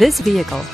This vehicle,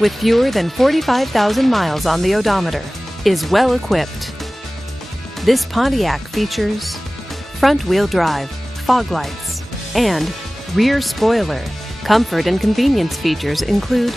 with fewer than 45,000 miles on the odometer, is well equipped. This Pontiac features front wheel drive, fog lights, and rear spoiler. Comfort and convenience features include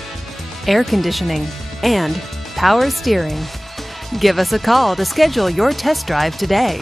air conditioning and power steering. Give us a call to schedule your test drive today.